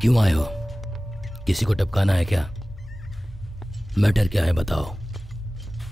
क्यों आए हो? किसी को टपकाना है क्या? मैटर क्या है बताओ।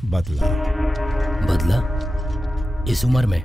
बदला। बदला? इस उम्र में?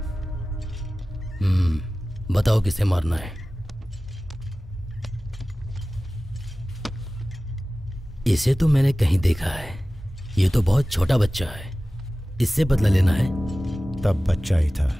हम्म बताओ किसे मारना है। इसे तो मैंने कहीं देखा है। ये तो बहुत छोटा बच्चा है। इससे बदला लेना है? तब बच्चा ही था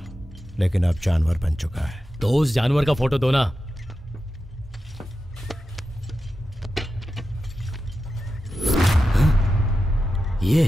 लेकिन अब जानवर बन चुका है। तो उस जानवर का फ़ोटो दो ना। ये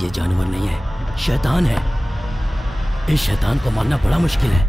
ये जानवर नहीं है। शैतान है। इस शैतान को मारना बड़ा मुश्किल है।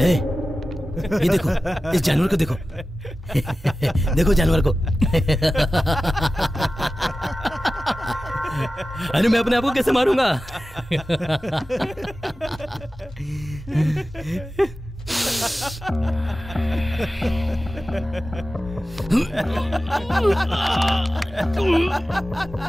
ए, ये देखो इस जानवर को देखो। देखो जानवर को। अरे मैं अपने आप को कैसे मारूँगा?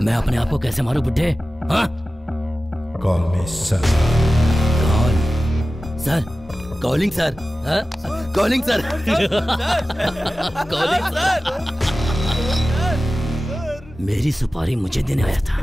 मैं अपने आप को कैसे मारू बुढ़े हाँ? Call me sir call sir calling sir हाँ? कॉलिंग सर कॉलिंग सर मेरी सुपारी मुझे देने आया था।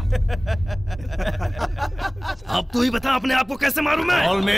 अब तू ही बता अपने आप को कैसे मारू मैं? कॉल मी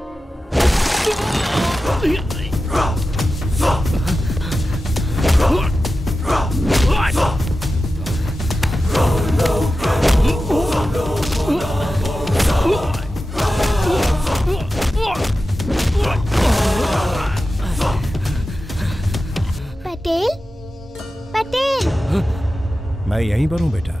यहीं पर हूँ बेटा।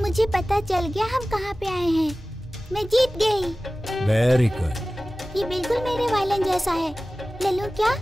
मुझे पता चल गया हम कहाँ पे आए हैं। मैं जीत गई। वेरी गुड ये बिल्कुल मेरे वायलन जैसा है। ले लो क्या?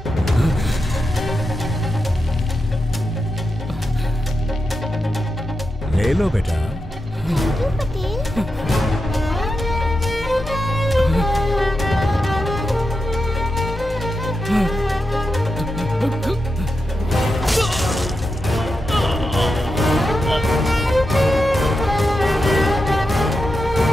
ले लो बेटा।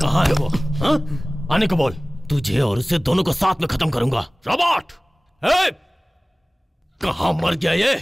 कहाँ है वो? हाँ? आने को बोल। तुझे और उसे दोनों को साथ में खत्म करूँगा। रॉबर्ट! कहा मर गया ये!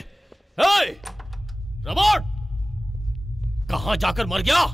रॉबर्ट! कहाँ जाकर मर गया?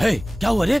हे! क्या हुआ रे?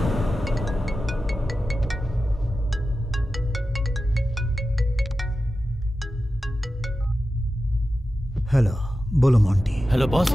बोलो मोंटी हेलो बॉस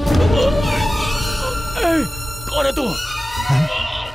कौन है तू?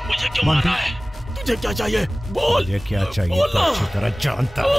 मुझे क्यों मारना है? तुझे क्या चाहिए? बोल। ये क्या चाहिए तो अच्छी तरह जानता हूँ।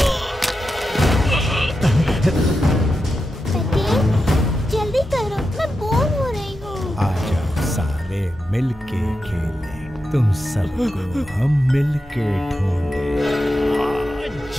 जल्दी करो मैं बोर हो रही हूँ। आ जाओ सारे मिलके खेलें। तुम सबको हम मिलके ढूंढे।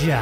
जा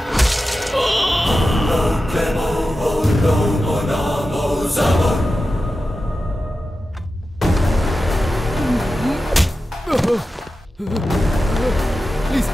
प्लीज़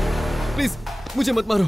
प्लीज़ मुझे मत मारो।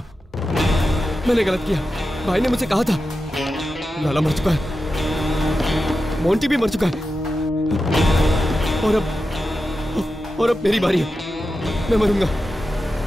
मैंने गलत किया। भाई ने मुझे कहा था। लाला मर चुका है। मोंटी भी मर चुका है। और अब और अब मेरी बारी है। मैं मरूँगा।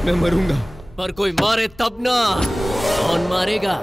मैं मरूँगा। पर कोई मारे तब ना। कौन मारेगा?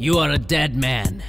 You are a dead man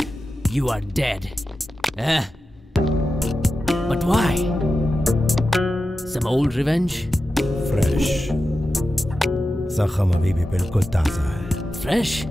you are dead but why some old revenge fresh जख्म अभी भी बिल्कुल ताज़ा है फ्रेश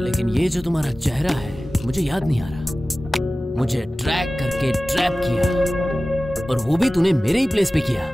लेकिन ये जो तुम्हारा चेहरा है मुझे याद नहीं आ रहा मुझे ट्रैक करके ट्रैप किया और वो भी तूने मेरे ही प्लेस पे किया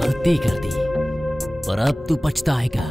गलती कर दी पर अब तू पछताएगा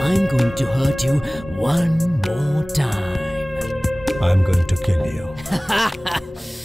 I am going to hurt you one more time I am going to kill you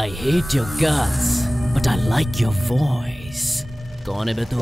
I hate your guts but I like your voice कौन है बे तू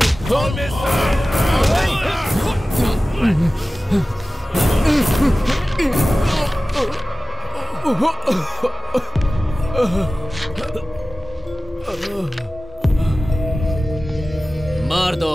मार दो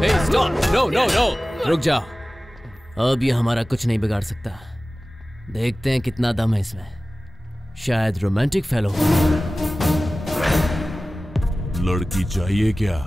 Hey, stop! No, no, no! रुक जाओ अब ये हमारा कुछ नहीं बिगाड़ सकता। देखते हैं कितना दम है इसमें। शायद रोमांटिक फेलो लड़की चाहिए क्या?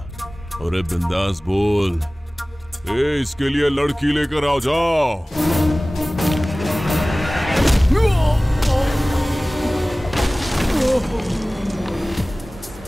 अरे बिंदास बोल। ए इसके लिए लड़की लेकर आओ जाओ।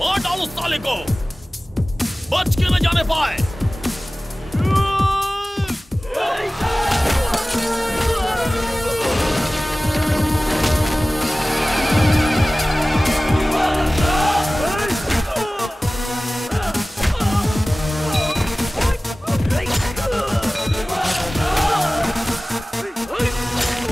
मार डालो उस साले को। बच के न जाने पाए।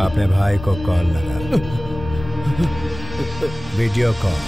अपने भाई को कॉल लगा। Video call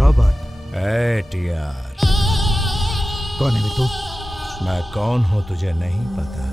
Robert. ए टीआर कौन है तू? मैं कौन हूँ तुझे नहीं पता।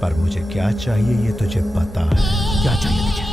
पर मुझे क्या चाहिए ये तुझे पता है। क्या चाहिए तुझे?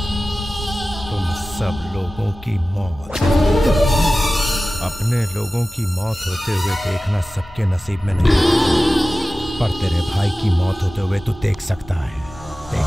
तुम सब लोगों की मौत। अपने लोगों की मौत होते हुए देखना सबके नसीब में नहीं। पर तेरे भाई की मौत होते हुए तू देख सकता है। देख।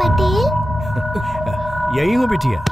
पटेल? यही हूँ बिटिया।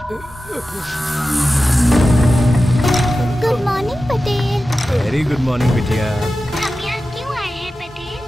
Good morning Patel. Very good morning बिटिया। हम यहाँ क्यों आए हैं पटेल?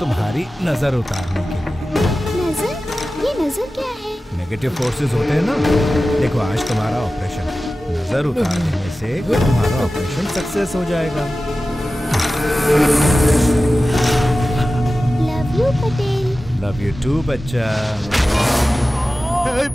तुम्हारी नज़र उतारने के लिए। नज़र? ये नज़र क्या है? नेगेटिव फोर्सेस होते हैं ना? देखो आज तुम्हारा ऑपरेशन नज़र उतार देने से तुम्हारा ऑपरेशन सक्सेस हो जाएगा। Love you Patel love you too बच्चा।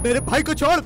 मेरे भाई को छोड़।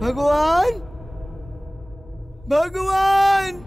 भगवान! भगवान!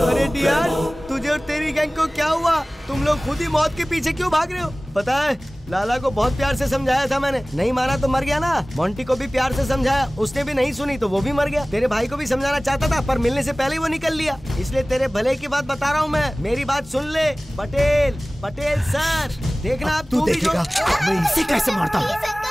अरे डियार तुझे और तेरी गैंग को क्या हुआ? तुम लोग खुद ही मौत के पीछे क्यों भाग रहे हो? पता है लाला को बहुत प्यार से समझाया था मैंने। नहीं माना तो मर गया ना? मोंटी को भी प्यार से समझाया उसने भी नहीं सुनी तो वो भी मर गया। तेरे भाई को भी समझाना चाहता था पर मिलने से पहले ही वो निकल लिया। इसलिए तेरे भले की बात बता रहा हूँ मैं। मेरी बात सुन ले पटेल पटेल सर। देखना आप तू तू भी जो मैं इसे कैसे मारता हूँ?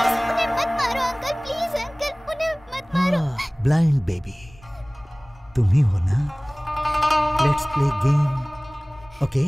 उन्हें मत मारो अंकल प्लीज़ अंकल उन्हें मत मारो। ब्लाइंड बेबी तुम ही हो ना? लेट्स प्ले गेम ओके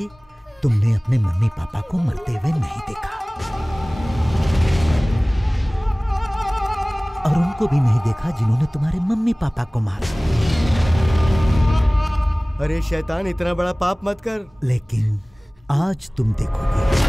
तुमने अपने मम्मी पापा को मरते हुए नहीं देखा। और उनको भी नहीं देखा जिन्होंने तुम्हारे मम्मी पापा को मारा। अरे शैतान इतना बड़ा पाप मत कर। लेकिन आज तुम देखोगे।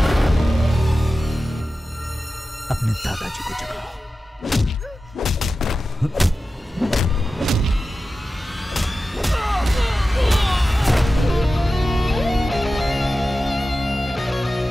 अपने दादाजी को जगाओ।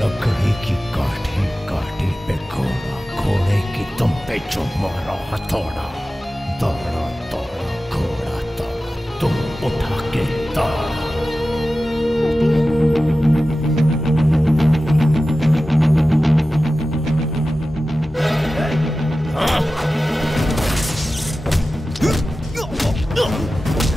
लकड़ी की काठी काठी पे घोड़ा, घोड़े की तुम पे जो मारा हथौड़ा। दौड़ा दौड़ा, घोड़ा, दौड़ा, तुम उठा के दौड़ा।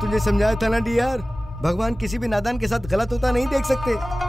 तुझे समझाया था ना डी यार भगवान किसी भी नादान के साथ गलत होता नहीं देख सकते।